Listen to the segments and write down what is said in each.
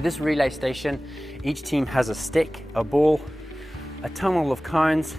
this relay station, each team has a stick, a ball, a tunnel of cones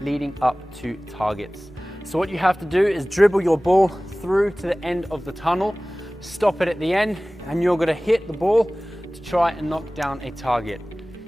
leading up to targets. So what you have to do is dribble your ball through to the end of the tunnel, stop it at the end, and you're gonna hit the ball to try and knock down a target.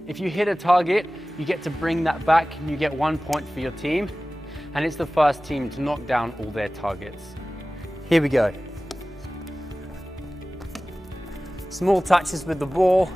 If you hit a target, you get to bring that back and you get one point for your team. And it's the first team to knock down all their targets. Here we go. Small touches with the ball,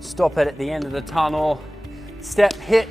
stop it at the end of the tunnel, step, hit.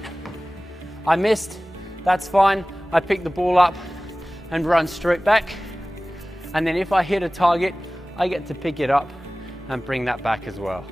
I missed, that's fine. I pick the ball up and run straight back. And then if I hit a target, I get to pick it up and bring that back as well.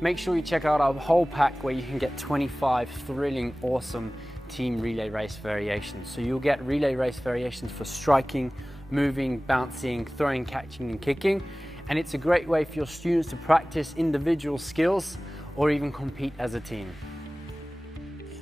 Make sure you check out our whole pack where you can get 25 thrilling, awesome team relay race variations. So you'll get relay race variations for striking, moving, bouncing, throwing, catching and kicking. And it's a great way for your students to practice individual skills or even compete as a team.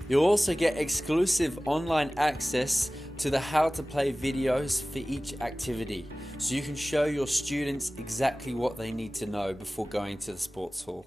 You'll also get exclusive online access to the how to play videos for each activity so you can show your students exactly what they need to know before going to the sports hall.